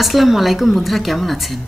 আসসালামু আলাইকুম বন্ধুরা কেমন আছেন?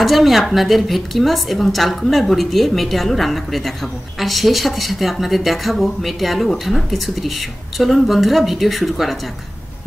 আজ আমি আপনাদের ভেটকি মাছ এবং চালকুমড়ার বড়ি দিয়ে মেটে আলু রান্না করে দেখাবো। আর সেই সাথে সাথে আপনাদের দেখাবো মেটে আলু ওঠানোর কিছু দৃশ্য। চলুন বন্ধুরা, ভিডিও শুরু করা যাক।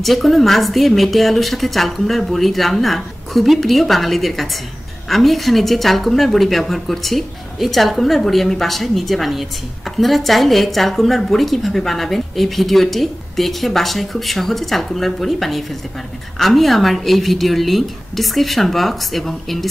যে কোনো মাছ দিয়ে মেটে আলুর সাথে চালকুমড়ার বড়ির রান্না খুবই প্রিয় বাঙালিদের কাছে। আমি এখানে যে চালকুমড়ার বড়ি ব্যবহার করছি, এই চালকুমড়ার বড়ি আমি বাসায় নিজে বানিয়েছি। আপনারা চাইলে চালকুমড়ার বড়ি কীভাবে বানাবেন, এই ভিডিওটি দেখে বাসায় খুব সহজে চালকুমড়ার বড়ি বানিয়ে ফেলতে পারবেন। আমি আমার এই ভিডিওর লিংক ডিসক্রিপশন বক্স এবং এন্ড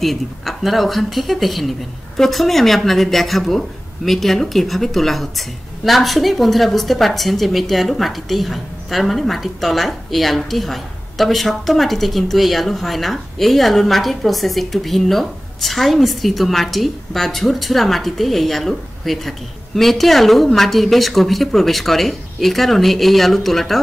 দিয়ে দিব। আপনারা ওখান থেকে দেখে নেবেন। প্রথমে আমি আপনাদের দেখাবো মেটে আলু কীভাবে তোলা হচ্ছে। নাম শুনেই বন্ধুরা বুঝতে পারছেন যে মেটে আলু মাটিতেই হয়। তার মানে মাটির তলায় এই আলুটি হয়। তবে শক্ত মাটিতে কিন্তু এই আলু হয় না। এই আলুর মাটির প্রসেস একটু ভিন্ন। ছাই মিশ্রিত মাটি বা ঝুরঝুরা মাটিতে এই আলু হয়ে থাকে। মেটে আলু মাটির বেশ গভীরে প্রবেশ করে। এ কারণে এই আলু তোলাটাও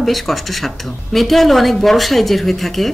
বেশ কষ্টসাধ্য। মেটে আলু অনেক বড় সাইজের হয়ে থাকে।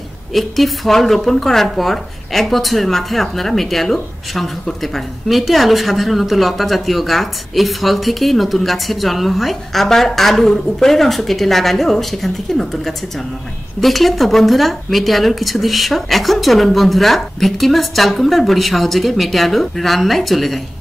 একটি ফল রোপণ করার পর এক বছরের মাথায় আপনারা মেটে আলু সংগ্রহ করতে পারেন। মেটে আলু সাধারণত লতা জাতীয় গাছ। এই ফল থেকেই নতুন গাছের জন্ম হয়। আবার আলুর উপরের অংশ কেটে লাগালেও সেখান থেকে নতুন গাছের জন্ম হয়। দেখলেন তো বন্ধুরা মেটে আলুর কিছু দৃশ্য? এখন চলুন বন্ধুরা, ভেটকি মাছ, চালকুমড়ার বড়ি সহযোগে মেটে আলু রান্নায় চলে যায়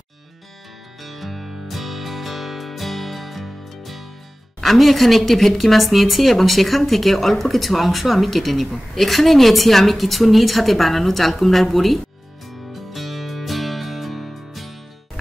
আমি এখানে একটি ভেটকি মাছ নিয়েছি এবং সেখান থেকে অল্প কিছু অংশ আমি কেটে নিব। এখানে নিয়েছি আমি কিছু নিজ হাতে বানানো চালকুমড়ার বড়ি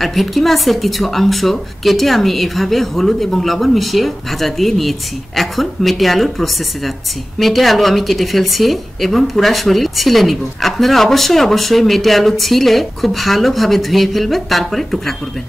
আর ভেটকি মাছের কিছু অংশ কেটে আমি এভাবে হলুদ এবং লবণ মিশিয়ে ভাজা দিয়ে নিয়েছি। এখন মেটে আলুর প্রসেসে যাচ্ছি। মেটে আলু আমি কেটে ফেলছি এবং পুরা শরীর ছিলে নিব। আপনারা অবশ্যই অবশ্যই মেটে আলু ছিলে খুব ভালোভাবে ধুয়ে ফেলবেন, তারপরে টুকরা করবেন।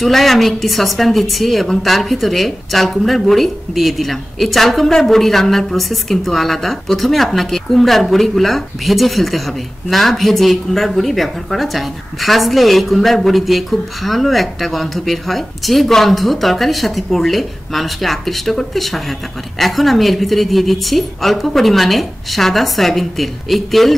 চুলায় আমি একটি সসপ্যান দিচ্ছি এবং তার ভিতরে চাল কুমড়ার বড়ি দিয়ে দিলাম। এই চাল কুমড়ার বড়ি রান্নার প্রসেস কিন্তু আলাদা। প্রথমে আপনাকে কুমড়ার বড়িগুলা ভেজে ফেলতে হবে। না ভেজে এই কুমড়ার বড়ি ব্যবহার করা যায় না। ভাজলে এই কুমড়ার বড়ি দিয়ে খুব ভালো একটা গন্ধ বের হয়। যে গন্ধ তরকারির সাথে পড়লে মানুষকে আকৃষ্ট করতে সহায়তা করে। এখন আমি এর ভিতরে দিয়ে দিচ্ছি অল্প পরিমাণে সাদা সয়াবিন তেল। এই তেল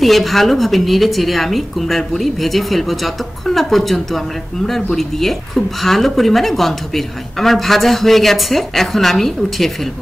দিয়ে ভালোভাবে নেড়ে চেড়ে আমি কুমড়ার বড়ি ভেজে ফেলব। যতক্ষণ না পর্যন্ত আমরা কুমড়ার বড়ি দিয়ে খুব ভালো পরিমাণে গন্ধ বের হয়। আমার ভাজা হয়ে গেছে, এখন আমি উঠিয়ে ফেলব।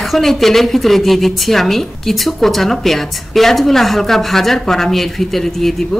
এখন এই তেলের ভিতরে দিয়ে দিচ্ছি আমি কিছু কোচানো পেঁয়াজ। পেঁয়াজগুলো হালকা ভাজার পর আমি এর ভিতরে দিয়ে দিব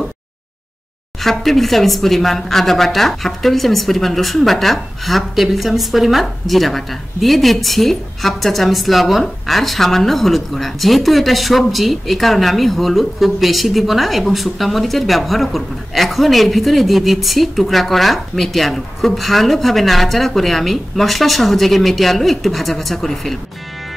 হাফ টেবিল চামচ পরিমাণ আদা বাটা, হাফ টেবিল চামচ পরিমাণ রসুন বাটা, হাফ টেবিল চামচ পরিমাণ জিরা বাটা। দিয়ে দিচ্ছি হাফ চা চামচ লবণ আর সামান্য হলুদ গুঁড়া। যেহেতু এটা সবজি এই কারণে আমি হলুদ খুব বেশি দিব না এবং শুকনো মরিচের ব্যবহারও করব না। এখন এর ভিতরে দিয়ে দিচ্ছি টুকরা করা মেটে আলু। খুব ভালোভাবে নাড়াচাড়া করে আমি মশলা সহযোগে মেটে আলু একটু ভাজা ভাজা করে ফেলব।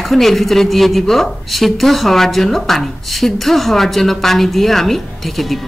এখন এর ভিতরে দিয়ে দিব সিদ্ধ হওয়ার জন্য পানি। সিদ্ধ হওয়ার জন্য পানি দিয়ে আমি ঢেকে দিব।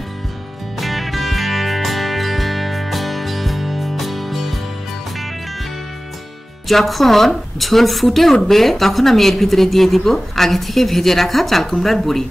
যখন ঝোল ফুটে উঠবে, তখন আমি এর ভিতরে দিয়ে দিব আগে থেকে ভেজে রাখা চালকুমড়ার বড়ি।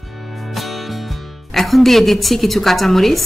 এখন দিয়ে দিচ্ছি কিছু কাঁচামরিচ।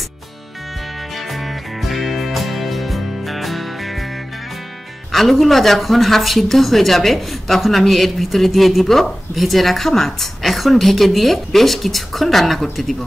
আলুগুলো যখন হাফ সিদ্ধ হয়ে যাবে, তখন আমি এর ভিতরে দিয়ে দিব ভেজে রাখা মাছ। এখন ঢেকে দিয়ে বেশ কিছুক্ষণ রান্না করতে দিব।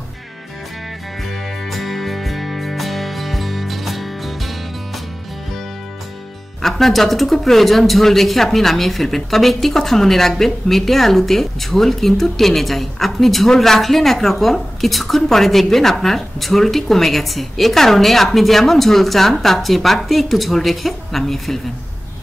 আপনার যতটুকু প্রয়োজন, ঝোল রেখে আপনি নামিয়ে ফেলবেন। তবে একটি কথা মনে রাখবেন, মেটে আলুতে ঝোল কিন্তু টেনে যায়। আপনি ঝোল রাখলেন একরকম, কিছুক্ষণ পরে দেখবেন আপনার ঝোলটি কমে গেছে। এ কারণে আপনি যেমন ঝোল চান, তার চেয়ে বাড়তি একটু ঝোল রেখে নামিয়ে ফেলবেন।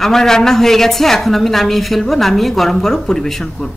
আমার রান্না হয়ে গেছে, এখন আমি নামিয়ে ফেলব, নামিয়ে গরম গরম পরিবেশন করব।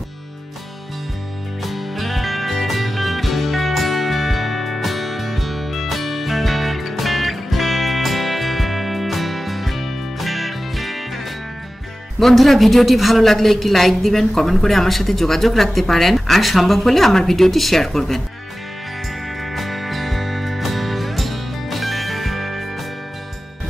বন্ধুরা, ভিডিওটি ভালো লাগলে একটি লাইক দিবেন কমেন্ট করে আমার সাথে যোগাযোগ রাখতে পারেন, আর সম্ভব হলে আমার ভিডিওটি শেয়ার করবেন।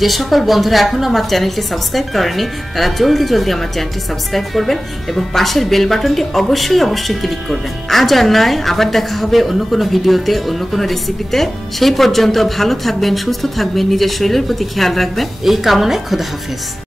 যে সকল বন্ধুরা এখনও আমার চ্যানেলটি সাবস্ক্রাইব করেনি, তারা জলদি জলদি আমার চ্যানেলটি সাবস্ক্রাইব করবেন এবং পাশের বেল বাটনটি অবশ্যই অবশ্যই ক্লিক করবেন। আজ আর নয়, আবার দেখা হবে অন্য কোনো ভিডিওতে, অন্য কোনো রেসিপিতে। সেই পর্যন্ত ভালো থাকবেন, সুস্থ থাকবেন, নিজের শরীরের প্রতি খেয়াল রাখবেন। এই কামনায় খোদা হাফেজ।